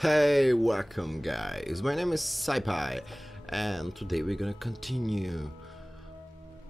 Hey, welcome guys, my name is Saipai and today we're gonna continue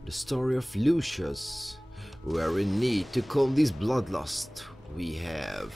the story of Lucius where we need to calm this bloodlust we have.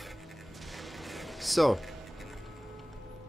So,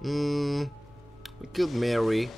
mm, we killed Mary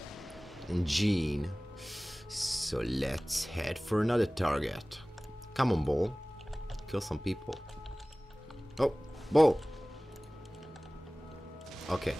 and Jean, so let's head for another target. Come on, Ball, kill some people. Oh, Ball! Okay.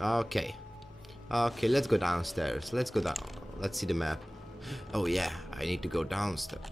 Okay. Okay, let's go downstairs. Let's go down. Let's see the map. Oh yeah, I need to go downstairs.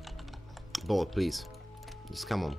Ball, please. Just come on.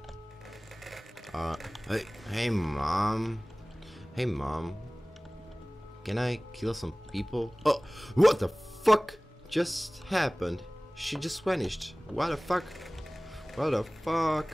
Uh, hey, hey, mom. Hey, mom. Can I kill some people? Oh, what the fuck just happened? She just vanished. What the fuck? What the fuck?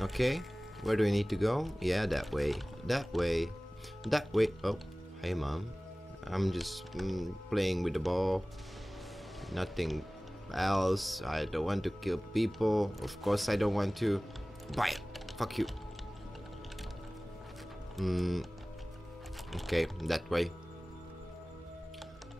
Okay, where do we need to go? Yeah, that way. That way. That way. Oh, hey mom. I'm just mm, playing with the ball. Nothing else. I don't want to kill people. Of course I don't want to. Buy it. Fuck you. Hmm. Okay, that way.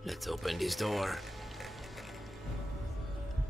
Let's open this door.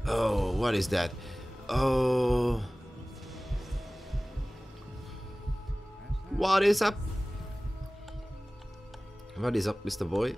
Oh, what is that? Oh. What is up? What is up, Mr. Boy?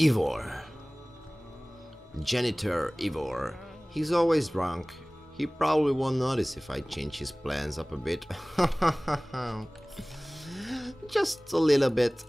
Ivor. Janitor Ivor. He's always drunk. He probably won't notice if I change his plans up a bit. just a little bit.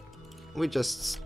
We just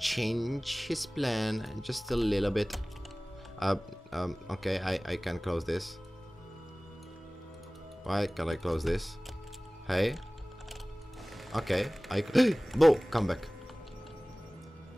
change his plan just a little bit. Uh, um, okay, I, I can close this. Why can I close this? Hey? Okay, I... Bo, come back.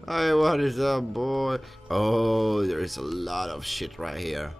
Hey, what is up, boy? Oh, there is a lot of shit right here.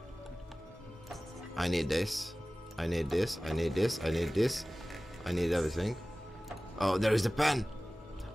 I need this. I need this. I need this. I need this. I need everything. Oh, there is the pen.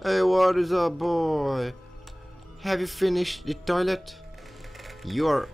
Hey, what is up, boy? Have you finished the toilet? You're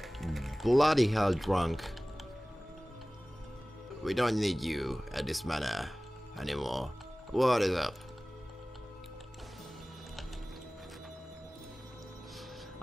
bloody hell drunk. We don't need you at this manor anymore. What is up?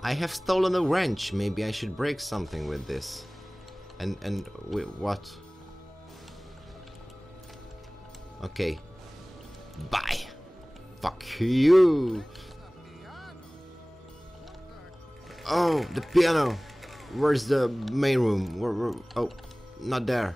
I have stolen a wrench. Maybe I should break something with this. And and wait, what? Okay. Bye. Fuck you. Oh, the piano. Where's the main room? Where, where, oh, not there.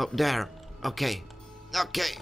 Oh, there. Okay. Okay.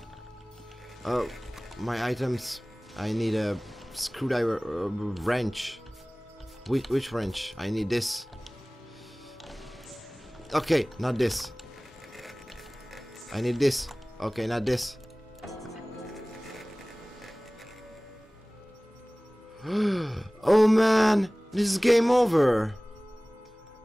Oh, my items. I need a screwdriver uh, wrench. Which, which wrench? I need this. Okay, not this. I need this. Okay, not this. oh man, this is game over.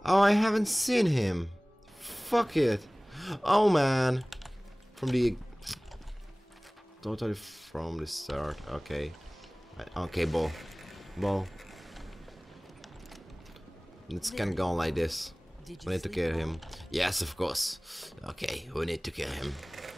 Oh, I haven't seen him. Fuck it. Oh man. From the... Totally from the start. Okay. Okay, ball. Ball. It's gonna go on like this. We need to kill him. Yes, of course. Okay, we need to kill him.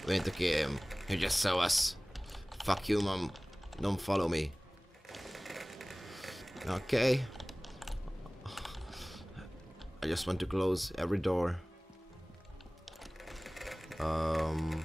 We need to kill him. He just saw us. Fuck you, mom. Don't follow me. Okay. I just want to close every door. Um,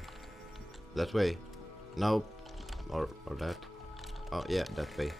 that way. Nope. Or, or that. Oh, yeah, that way.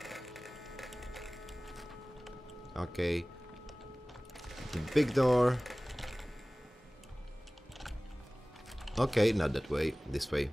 Okay. The big door. Okay, not that way. This way.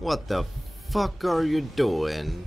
What the fuck are you doing?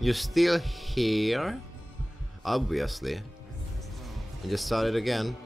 You still here? Obviously. You just started again.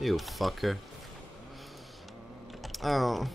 You fucker. Oh,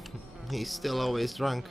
he's still always drunk.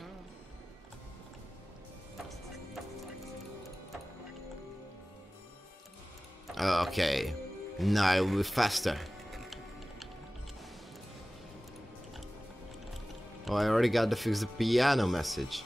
Okay, now it will be faster. Oh, I already got to fix the piano message.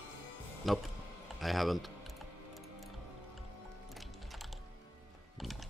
Nope, I haven't.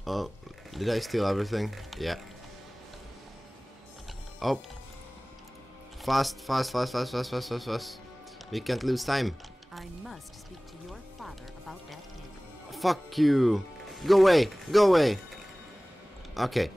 Oh, did I steal everything? Yeah. Oh. Fast, fast, fast, fast, fast, fast, fast, fast. We can't lose time. I must speak to your father about that inn. Fuck you. Go away. Go away. Okay.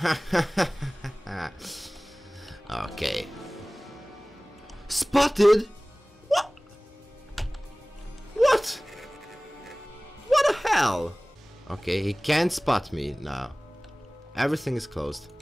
okay. Spotted? He can't spot me now. Everything is closed.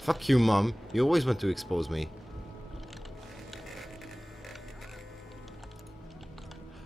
Fuck you, mom. You always want to expose me.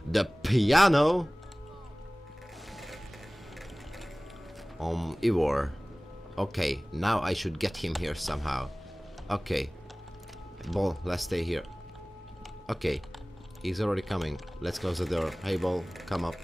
The piano? Um, Ivor. Okay, now I should get him here somehow. Okay. Ball, let's stay here. Okay. He's already coming. Let's close the door. Hey, Ball, come up.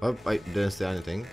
Oh, I didn't say anything.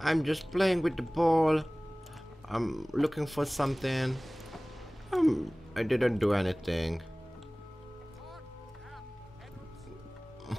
I'm just playing with the ball. I'm looking for something. Um, I didn't do anything.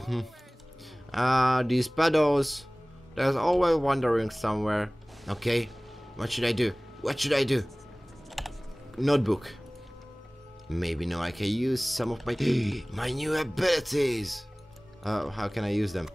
Ah, uh, these pedals. There's always wandering somewhere. Okay, what should I do? What should I do? Notebook. Maybe now I can use some of my my new abilities. Uh, how can I use them?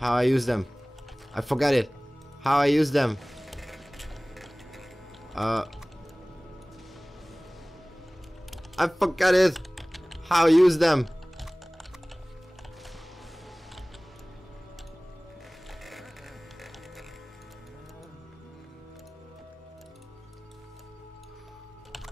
How I use them? I forgot it. How I use them? Uh, I forgot it. How I use them?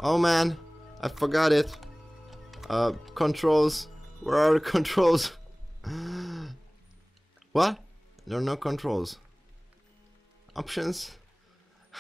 Oh man, I forgot it. Uh, controls. Where are the controls? What? There are no controls. Options?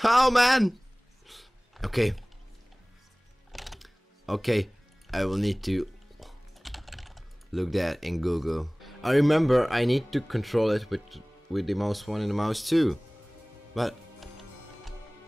Oh man! Okay. Okay, I will need to look that in Google. I remember I need to control it with with the mouse 1 and the mouse 2. But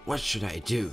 what should I do?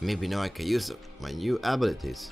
Maybe now I can use my new abilities.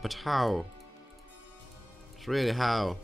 But how? It's really how?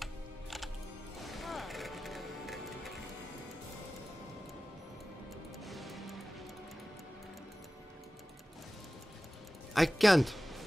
I can't.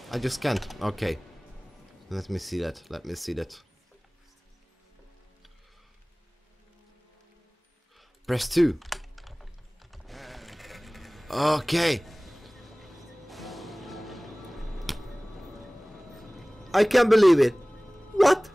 I just can't. Okay. Let me see that. Let me see that. Press 2. Okay. I can't believe it. What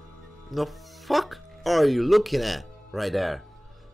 the fuck are you looking at right there?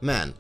Man.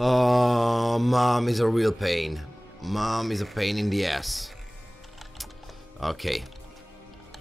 Oh, mom is a real pain. Mom is a pain in the ass. Okay.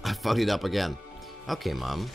I fucked it up again. Okay, mom.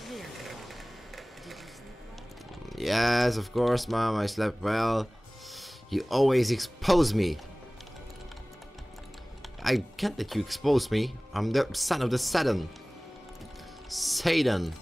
Yes, of course, mom. I slept well. You always expose me. I can't let you expose me. I'm the son of the Satan. Satan.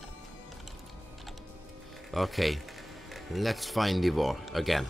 Okay. Let's find Ivor again.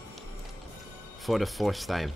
For the fourth time.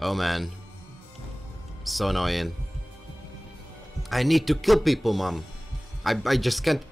Oh man. So annoying. I need to kill people, mom. I, I just can't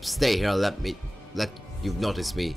stay here. Let me, let you notice me.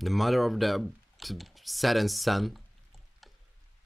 The mother of the Satan's son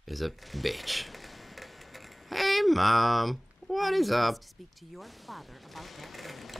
is a bitch. Hey, Mom. What is up?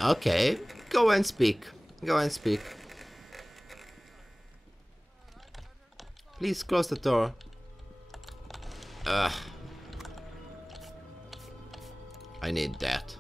Okay, go and speak. Go and speak. Please close the door. Ugh. I need that.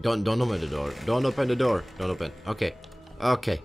Don't don't open the door. Don't open the door. Don't open. Okay. Okay.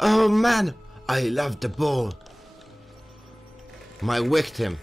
Oh man! I love the ball. My victim.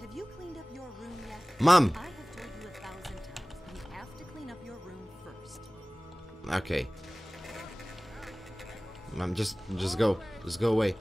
Have you cleaned up your room yet? Mom. I have told you a thousand times. You have to clean up your room first. Okay. Mom, just just go. Just go away.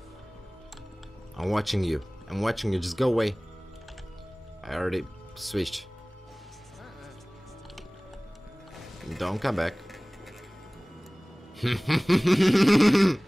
I'm watching you. I'm watching you. Just go away. I already switched. Don't come back.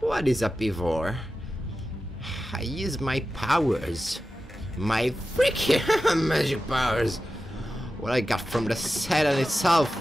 What is up, Ivor? I use my powers. My freaking magic powers. What I got from the Saturn itself.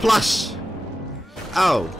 Plush! Oh.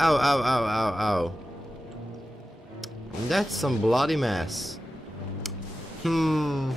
Oh, oh, oh, oh, oh. That's some bloody mess. Hmm.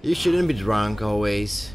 You shouldn't be drunk always.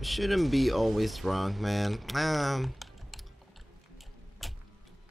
You shouldn't be always drunk, man. Um.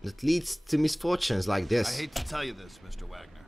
That leads to misfortunes like this. I hate to tell you this, Mr. Wagner,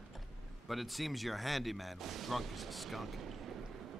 but it seems your handyman was drunk as a skunk.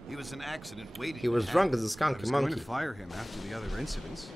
He was an accident waiting. He was to drunk as a skunk I was going monkey. to fire him after the other incidents,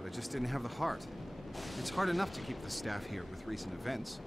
but I just didn't have the heart. It's hard enough to keep the staff here with recent events.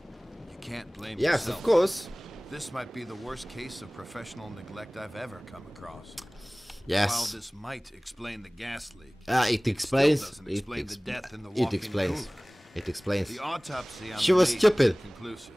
You can't blame Yes, yourself. of course. This might be the worst case of professional neglect I've ever come across. While Yes. this might explain the gas leak, Ah, it explains. It, explain the death in the it explains. It explains. the autopsy on She the was stupid. conclusive.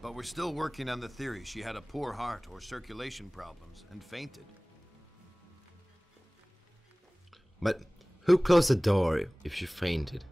But we're still working on the theory she had a poor heart or circulation problems and fainted. But who closed the door if she fainted?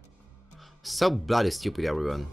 So bloody stupid, everyone.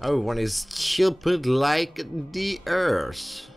Everyone is stupid like the earth.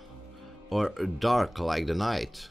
Or dark like the night.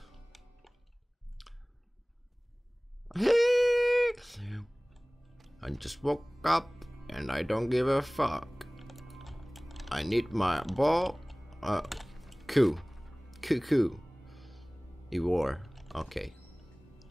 I just woke up and I don't give a fuck. I need my ball. Uh, coo. Coo coo. Ivor. Okay.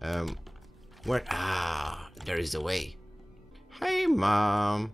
Um, where? Ah, there is a way. Hey, mom.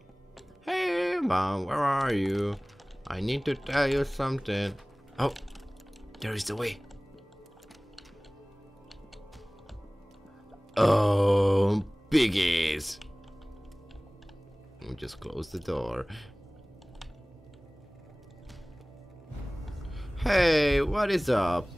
Hey, mom, where are you? I need to tell you something. Oh, there is the way. Oh, biggies. Just close the door. Hey, what is up?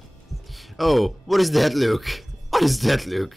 Oh, what is that, Luke? What is that, Luke?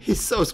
he's so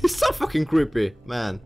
he's so fucking creepy, man.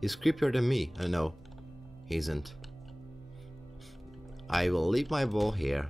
He's creepier than me. I know, he isn't. I will leave my ball here.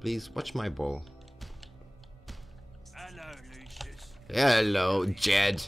Please watch my ball. Hello, Lucius. Hello, Jed.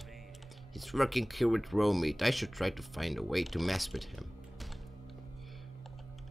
He's working here with Romit. I should try to find a way to mess with him.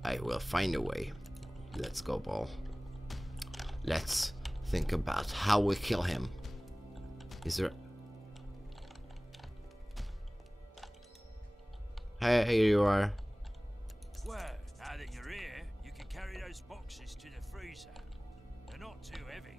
I will find a way. Let's go, ball. Let's think about how we kill him. Is there... Hey, here you are. Well, now that you're here, you can carry those boxes to the freezer. They're not too heavy.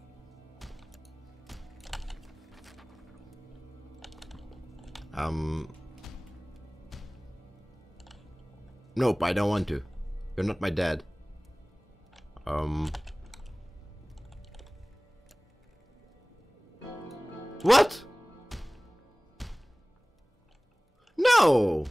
Um... Nope, I don't want to. You're not my dad. Um... What? No!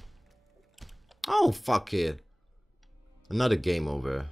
Oh, fuck it. Another game over.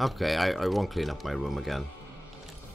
Okay, I, I won't clean up my room again.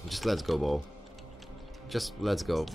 Just let's go, ball. Just let's go.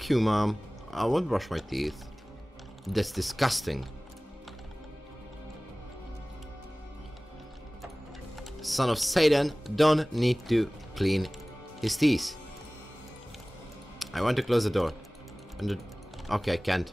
Fuck you, mom. I won't brush my teeth. That's disgusting. Son of Satan don't need to clean his teeth. I want to close the door. And. Okay, I can't.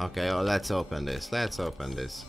Okay, let's open this. Let's open this.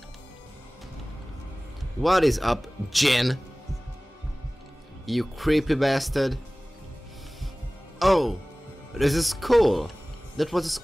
What is up, Jin? You creepy bastard. Oh, this is cool. That was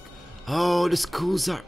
Oh, the schools are...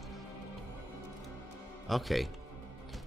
Okay.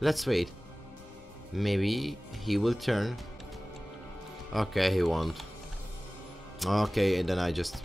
Let's wait. Maybe he will turn. Okay, he won't. Okay, and then I just...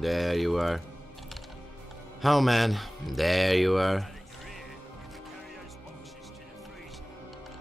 There you are. Oh man, there you are.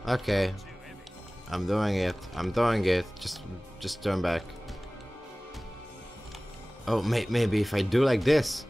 Okay. I'm doing it. I'm doing it. Just, just turn back. Oh, may maybe if I do like this.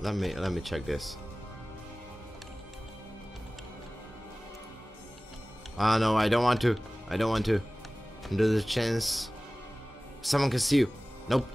Let me, let me check this. Ah no, I don't want to. I don't want to. There's a chance someone can see you. Nope.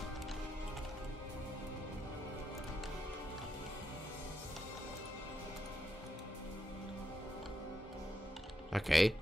Okay,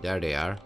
there they are.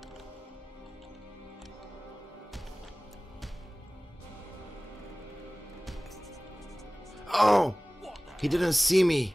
Oh! He didn't see me!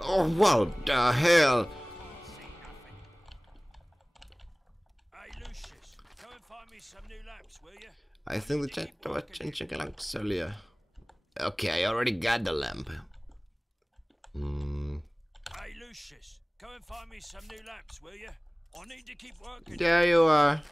Oh, what the hell? I think the chat was changing lamps earlier. Okay, I already got the lamp. Mm. Hey Lucius, find me some new lamps, will you? I need to keep working. There you are.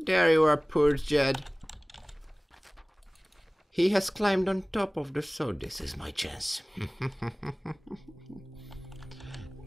There you are, poor Jed. He has climbed on top of the so this is my chance.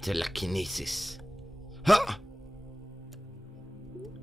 Telekinesis. Ha!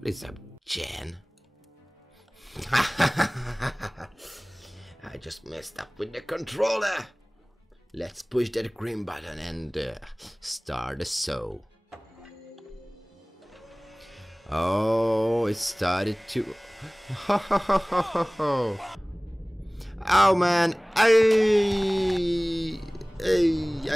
What's up, Jen? I just messed up with the controller. Let's push that green button and uh, start the show. Oh, it started to... oh man, I...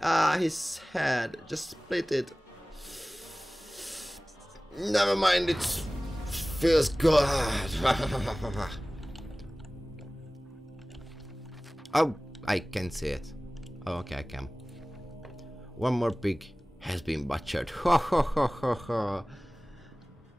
Ah, his head just split it. Never mind, it's feels good. oh, I can see it. Oh, okay, I can. One more pig has been butchered. Ho ho ho ho ho.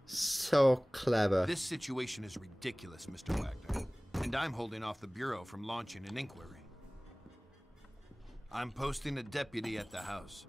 So clever. This situation is ridiculous, Mr. Wagner. And I'm holding off the Bureau from launching an inquiry. I'm posting a deputy at the house.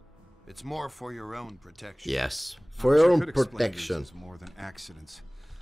It's more for your own protection. Yes, for wish I your own could explain these protection. more than accidents,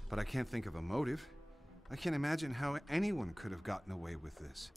but I can't think of a motive. I can't imagine how anyone could have gotten away with this.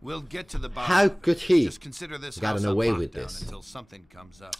We'll get to the bottom. How of it. could he Just consider this gotten house on away with this? until something comes up.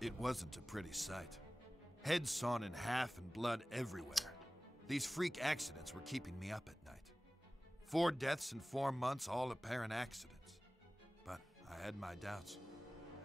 It wasn't a pretty sight. Heads sawn in half and blood everywhere. These freak accidents were keeping me up at night. Four deaths in four months, all apparent accidents. But I had my doubts.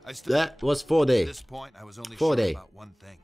I still That was four at days. this point I was only Four sure day. about one thing.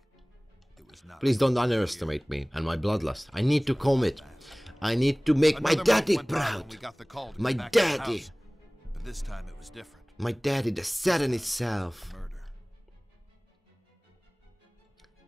It was not Please don't underestimate me and my bloodlust. I need to calm it. I need to make my Another daddy went by when proud. we got the call to My go back to the daddy. house. But this time it was different. My daddy, the Saturn itself. Murder.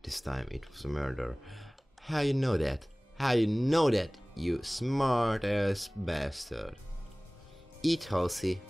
This time it was a murder. How you know that? How you know that, you smart ass bastard? Eat healthy.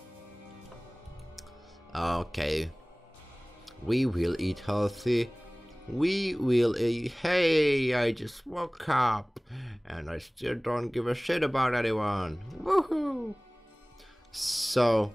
Okay. We will eat healthy. We will eat. Hey, I just woke up and I still don't give a shit about anyone. Woohoo! So,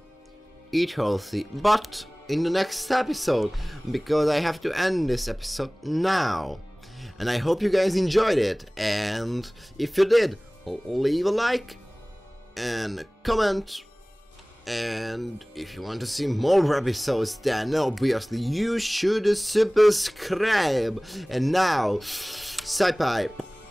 eat healthy, but in the next episode because I have to end this episode now. And I hope you guys enjoyed it. And if you did, leave a like and comment. And if you want to see more episodes, then obviously you should subscribe. And now, Saipai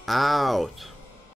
out.